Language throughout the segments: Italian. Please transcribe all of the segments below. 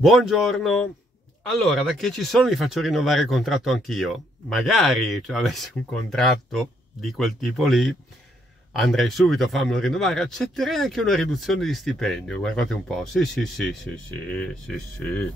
Buongiorno. Allora, da che ci sono mi faccio rinnovare il contratto anch'io. Magari cioè, avessi un contratto di quel tipo lì, andrei subito a farmelo rinnovare. Accetterei anche una riduzione di stipendio. Guardate un po'. Sì, sì, sì, sì, sì, sì, sì.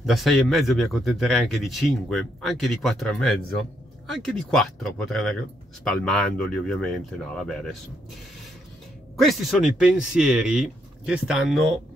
Da sei e mezzo mi accontenterei anche di 5, anche di quattro e mezzo, anche di 4 potrei andare spalmandoli ovviamente. No, vabbè, adesso. Questi sono i pensieri che stanno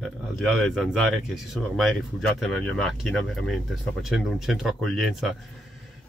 eh, al di là delle zanzare che si sono ormai rifugiate nella mia macchina, veramente sto facendo un centro accoglienza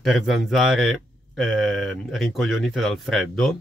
per zanzare eh, rincoglionite dal freddo.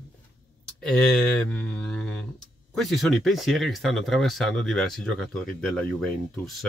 E, um, questi sono i pensieri che stanno attraversando diversi giocatori della Juventus.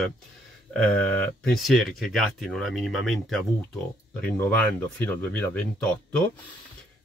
Eh, pensieri che Gatti non ha minimamente avuto rinnovando fino al 2028,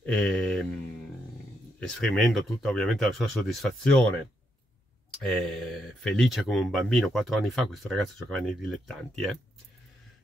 e, um, esprimendo tutta ovviamente la sua soddisfazione eh, felice come un bambino. Quattro anni fa questo ragazzo giocava nei dilettanti, eh?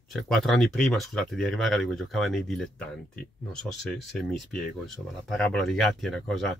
Cioè, quattro anni prima, scusate, di arrivare a dove giocava nei dilettanti. Non so se, se, mi spiego, insomma, la parabola di Gatti è una cosa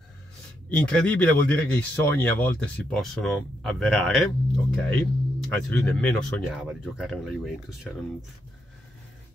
incredibile, vuol dire che i sogni a volte si possono avverare, ok? Anzi, lui nemmeno sognava di giocare nella Juventus, cioè non,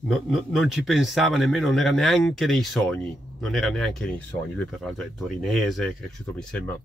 non, non ci pensava nemmeno, non era neanche nei sogni, non era neanche nei sogni. Lui, peraltro, è torinese, è cresciuto, mi sembra,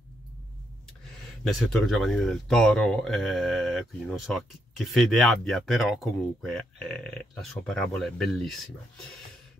nel settore giovanile del Toro, eh, quindi non so che fede abbia, però comunque eh, la sua parabola è bellissima.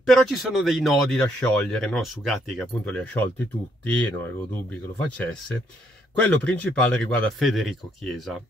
Però ci sono dei nodi da sciogliere, no? su Gatti che appunto li ha sciolti tutti e non avevo dubbi che lo facesse. Quello principale riguarda Federico Chiesa.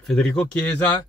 Federico Chiesa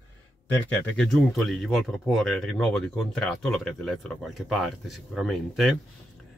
perché? Perché giunto lì gli vuole proporre il rinnovo di contratto, l'avrete letto da qualche parte sicuramente,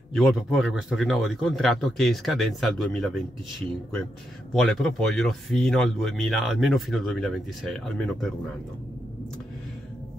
gli vuole proporre questo rinnovo di contratto che è in scadenza al 2025. Vuole proporglielo fino al 2000, almeno fino al 2026, almeno per un anno.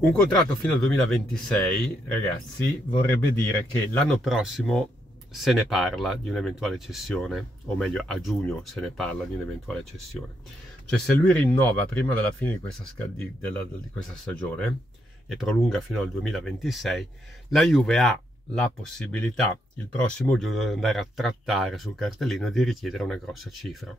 Un contratto fino al 2026, ragazzi, vorrebbe dire che l'anno prossimo se ne parla di un'eventuale cessione, o meglio a giugno se ne parla di un'eventuale cessione. Cioè se lui rinnova prima della fine di questa, di, della, di questa stagione e prolunga fino al 2026, la Juve ha la possibilità il prossimo giorno di andare a trattare sul cartellino di richiedere una grossa cifra,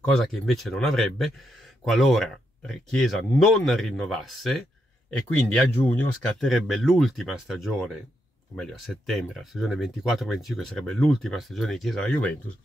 cosa che invece non avrebbe qualora Chiesa non rinnovasse e quindi a giugno scatterebbe l'ultima stagione, o meglio a settembre, la stagione 24-25 sarebbe l'ultima stagione di Chiesa alla Juventus,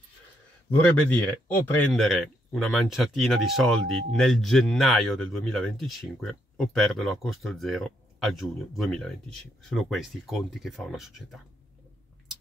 vorrebbe dire o prendere una manciatina di soldi nel gennaio del 2025 o perderlo a costo zero a giugno 2025. Sono questi i conti che fa una società.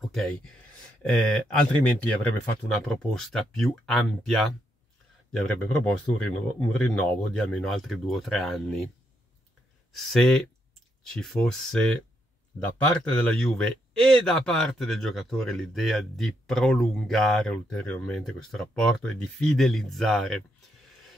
Ok? Eh, altrimenti gli avrebbe fatto una proposta più ampia, gli avrebbe proposto un rinnovo, un rinnovo di almeno altri due o tre anni. Se ci fosse da parte della Juve e da parte del giocatore l'idea di prolungare ulteriormente questo rapporto e di fidelizzare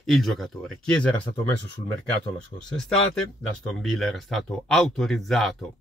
il giocatore. Chiesa era stato messo sul mercato la scorsa estate, l'Aston Villa era stato autorizzato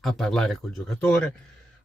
a parlare col giocatore,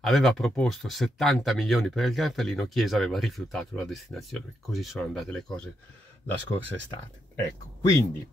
aveva proposto 70 milioni per il cartellino, Chiesa aveva rifiutato la destinazione, così sono andate le cose la scorsa estate. Ecco, quindi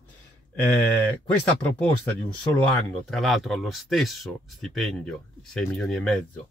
eh, questa proposta di un solo anno, tra l'altro allo stesso stipendio, 6 milioni e mezzo,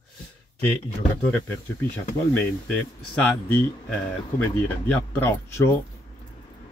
che il giocatore percepisce attualmente, sa di, eh, come dire, di approccio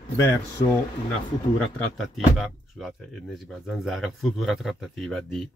verso una futura trattativa, scusate, ennesima zanzara, futura trattativa di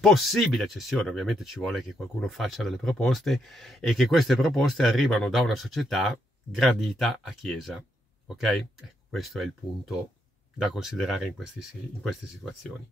possibile cessione. Ovviamente ci vuole che qualcuno faccia delle proposte e che queste proposte arrivano da una società gradita a Chiesa. Ok? Ecco, questo è il punto da considerare in, questi, in queste situazioni.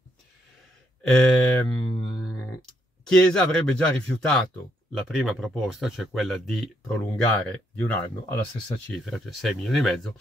Ehm, Chiesa avrebbe già rifiutato la prima proposta, cioè quella di prolungare di un anno alla stessa cifra, cioè 6 milioni e mezzo,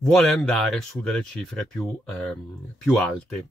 vuole andare su delle cifre più, ehm, più alte.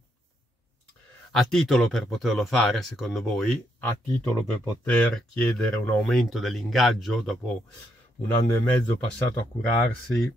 A titolo per poterlo fare, secondo voi? A titolo per poter chiedere un aumento dell'ingaggio dopo un anno e mezzo passato a curarsi?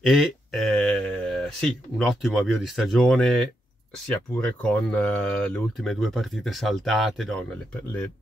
E eh, sì, un ottimo avvio di stagione, sia pure con uh, le ultime due partite saltate, no, le, le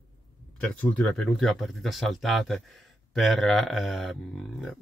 terzultima e penultima partita saltate per ehm,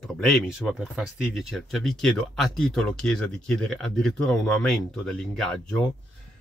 problemi, insomma per fastidi, eccetera. Cioè vi chiedo a titolo Chiesa di chiedere addirittura un aumento dell'ingaggio.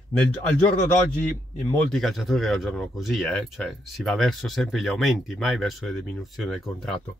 Nel, al giorno d'oggi molti calciatori ragionano così, eh? cioè si va verso sempre gli aumenti, mai verso le diminuzioni del contratto.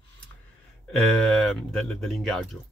eh, del, dell'ingaggio.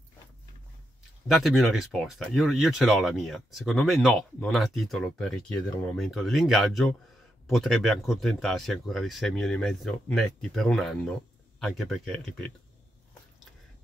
Datemi una risposta, io, io ce l'ho la mia. Secondo me no, non ha titolo per richiedere un aumento dell'ingaggio, potrebbe accontentarsi ancora di 6 milioni e mezzo netti per un anno, anche perché, ripeto,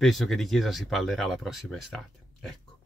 penso che di Chiesa si parlerà la prossima estate. Ecco.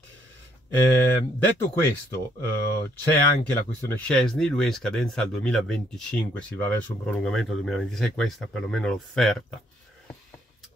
Eh, detto questo, eh, c'è anche la questione Scesni, lui è in scadenza al 2025, si va verso un prolungamento al 2026, questa perlomeno l'offerta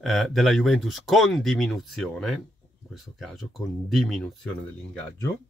eh, della Juventus con diminuzione, in questo caso con diminuzione dell'ingaggio.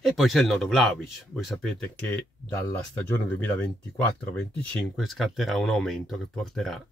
E poi c'è il nodo Vlaovic, voi sapete che dalla stagione 2024-25 scatterà un aumento che porterà,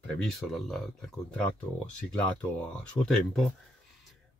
previsto dal, dal contratto siglato a suo tempo,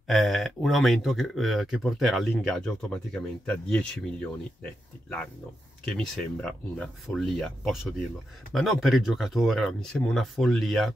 eh, un aumento che, eh, che porterà l'ingaggio automaticamente a 10 milioni netti l'anno, che mi sembra una follia, posso dirlo, ma non per il giocatore, mi sembra una follia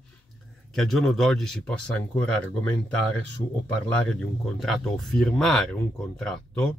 che al giorno d'oggi si possa ancora argomentare su o parlare di un contratto o firmare un contratto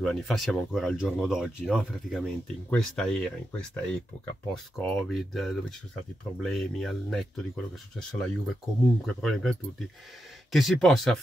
due anni fa siamo ancora al giorno d'oggi, no? praticamente in questa era, in questa epoca post-Covid, dove ci sono stati problemi al netto di quello che è successo alla Juve, comunque problemi per tutti, che si possa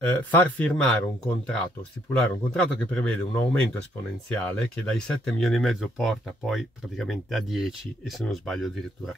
eh, far firmare un contratto, stipulare un contratto che prevede un aumento esponenziale che dai 7 milioni e mezzo porta poi praticamente a 10 e se non sbaglio addirittura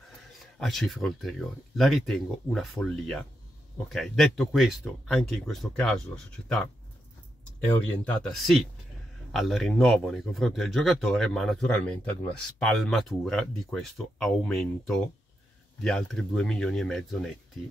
a cifre ulteriori. La ritengo una follia. Ok, detto questo, anche in questo caso la società è orientata sì al rinnovo nei confronti del giocatore, ma naturalmente ad una spalmatura di questo aumento di altri 2 milioni e mezzo netti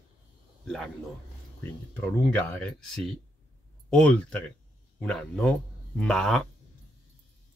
l'anno. Quindi prolungare sì, oltre un anno, ma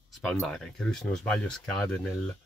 spalmare. Anche lui, se non sbaglio, scade nel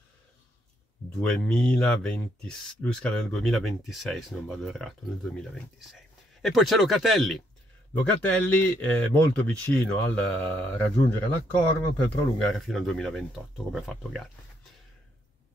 2020, lui scade nel 2026, se non vado errato, nel 2026. E poi c'è Locatelli, Locatelli è molto vicino al raggiungere l'accordo per prolungare fino al 2028, come ha fatto Gatti.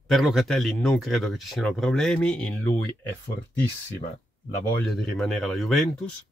Per Locatelli non credo che ci siano problemi, in lui è fortissima la voglia di rimanere alla Juventus,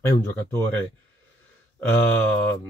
è un giocatore uh,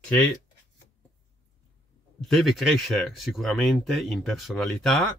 che deve crescere sicuramente in personalità,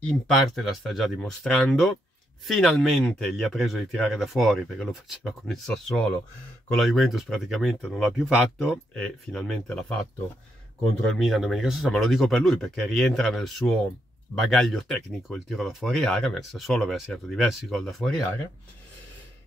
in parte la sta già dimostrando, finalmente gli ha preso di tirare da fuori perché lo faceva con il Sassuolo, con la Juventus praticamente non l'ha più fatto e finalmente l'ha fatto contro il Milan domenica scorsa, ma lo dico per lui perché rientra nel suo bagaglio tecnico il tiro da fuori area, nel Sassuolo aveva segnato diversi gol da fuori area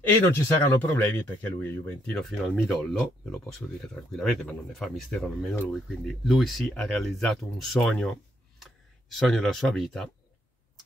e non ci saranno problemi perché lui è juventino fino al midollo, ve lo posso dire tranquillamente, ma non ne fa mistero nemmeno lui, quindi lui sì ha realizzato un sogno, il sogno della sua vita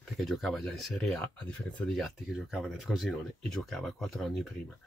perché giocava già in Serie A, a differenza di Gatti che giocava nel Frosinone e giocava quattro anni prima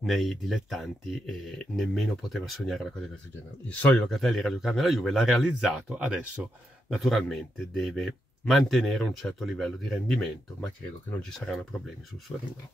nei dilettanti e nemmeno poteva sognare una cosa di questo genere. Il sogno Locatelli era giocare nella Juve, l'ha realizzato, adesso naturalmente deve mantenere un certo livello di rendimento, ma credo che non ci saranno problemi sul suo rinnovo.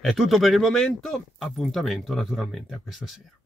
È tutto per il momento, appuntamento naturalmente a questa sera.